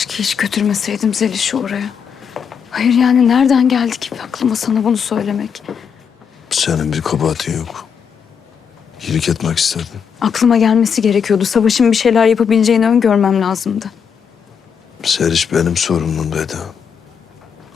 Keşke hiç götürmeseydim Zeliş'i oraya. Hayır yani nereden geldi ki aklıma sana bunu söylemek? Senin bir kabahatin yok. İyilik etmek isterdin. Aklıma gelmesi gerekiyordu. Savaş'ın bir şeyler yapabileceğini öngörmem lazımdı. Seriş benim sorumluluğum Eda.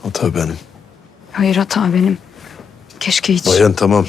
Hata benim. Hayır hata benim. Keşke hiç... Bayan tamam.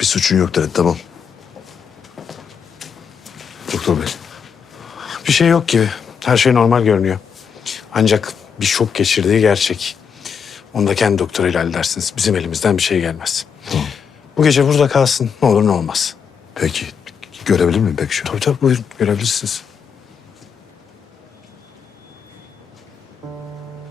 Bir suçun yok dedi tamam. Doktor bey. Bir şey yok gibi. Her şey normal görünüyor. Ancak bir şok geçirdiği gerçek. Onu da kendi doktoruyla halledersiniz. Bizim elimizden bir şey gelmez. Tamam. Bu gece burada kalsın. Ne olur ne olmaz. Peki görebilir miyim peki şu an? Tabii tabii buyurun görebilirsiniz.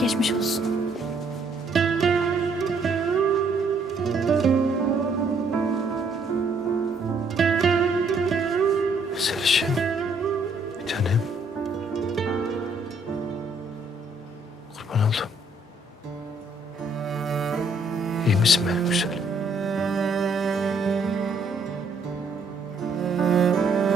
Geçmiş olsun. Misin benim güzel?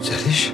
Zeliş.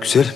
Güzelim.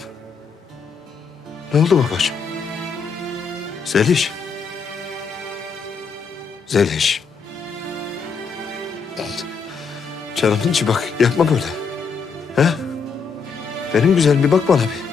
Ne oldu babacığım? Zeliş. Zeliş. İçi bak yapma böyle. He? Benim güzel bir bak bana bir.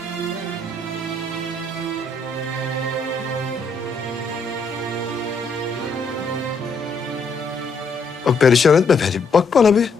Bak perişan etme beni. Bak bana bir.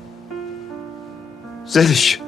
Zeliş.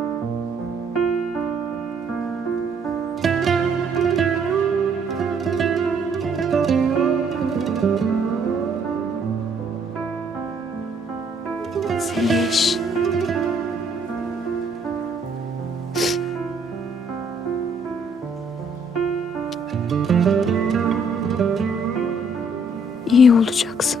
İyi olacaksın.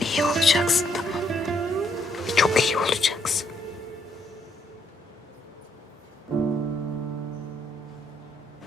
İyi olacaksın tamam. Çok iyi olacaksın.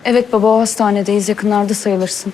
Evet baba o hastanedeyiz yakınlarda sayılırsın.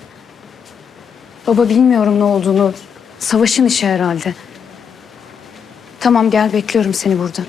Baba bilmiyorum ne olduğunu. Savaşın işi herhalde. Tamam gel bekliyorum seni burada.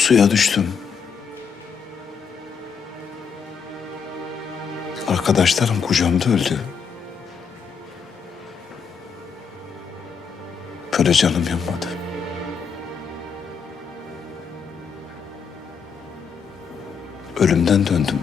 Suya düştüm. Arkadaşlarım kucağımda öldü. Böyle canım yanmadı. Ölümden döndüm.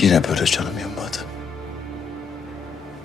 Yine böyle canım yanmadı.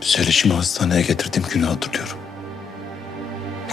Selişimi hastaneye getirdiğim günü hatırlıyorum.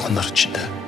Onlar içinde.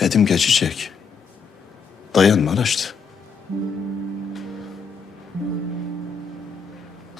Dedim geçecek. Dayanma açtı.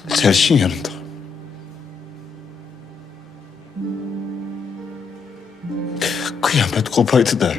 Selçin yanında. Kıyamet kopaydı da.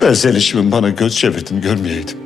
Ben Zeliş'imin bana göz çevirdim görmeyeydim.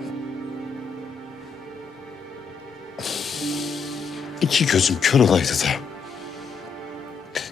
İki gözüm kör olaydı da.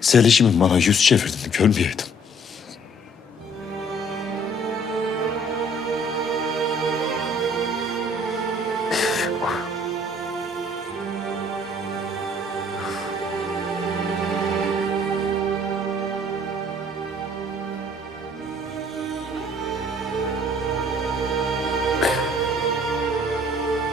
Zeliş'imin bana yüz çevirdim görmeyeydim.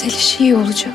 Zeliş iyi olacak.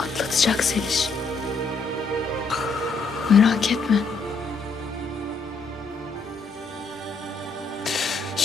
Atlatacak Zeliş. Merak etme.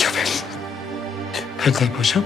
Ya ben? Ben ne yapacağım?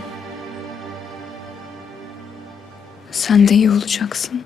Sen de iyi olacaksın.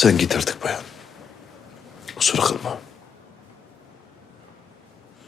Sen git artık bayan. Kusura kalma.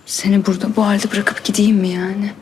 Seni burada bu halde bırakıp gideyim mi yani?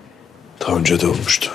Daha önce de olmuştu.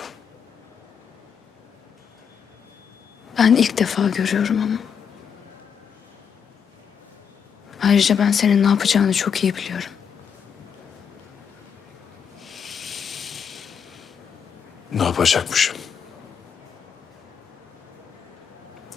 Ben ilk defa görüyorum ama. Ayrıca ben senin ne yapacağını çok iyi biliyorum. Ne yapacakmışım?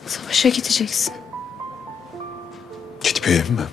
Savaşa gideceksin. Gitmeyeyim mi?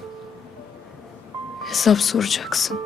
Hesap soracaksın.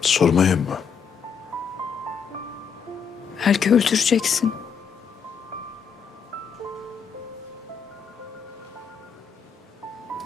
Sormayayım mı? Belki öldüreceksin.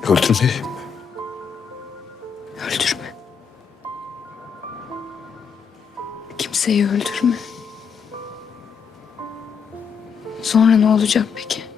Öldürmeyeyim mi? Öldürme. Kimseyi öldürme. Sonra ne olacak peki?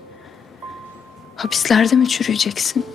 Hapislerde mi çürüyeceksin?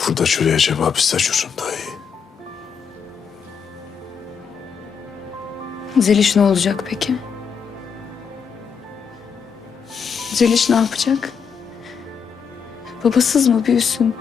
Burada çürüyeceğim hapiste çürüsün daha iyi. Zeliş ne olacak peki? Zeliş ne yapacak? Babasız mı büyüsün?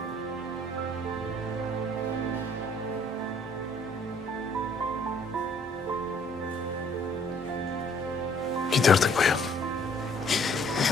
Git artık bayan.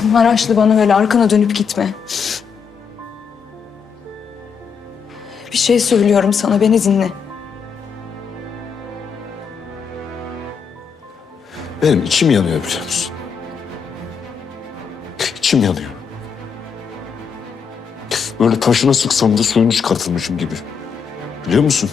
Maraşlı bana böyle arkana dönüp gitme. Bir şey söylüyorum sana beni dinle. Benim içim yanıyor biliyor musun? İçim yanıyor. Böyle taşına sıksam da suyunu çıkartılmışım gibi. Biliyor musun?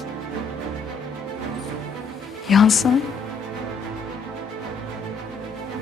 Yansın.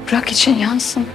Bırak için yansın.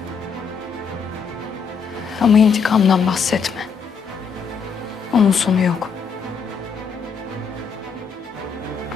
Ama intikamdan bahsetme. Onun sonu yok.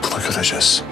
Bunu göreceğiz.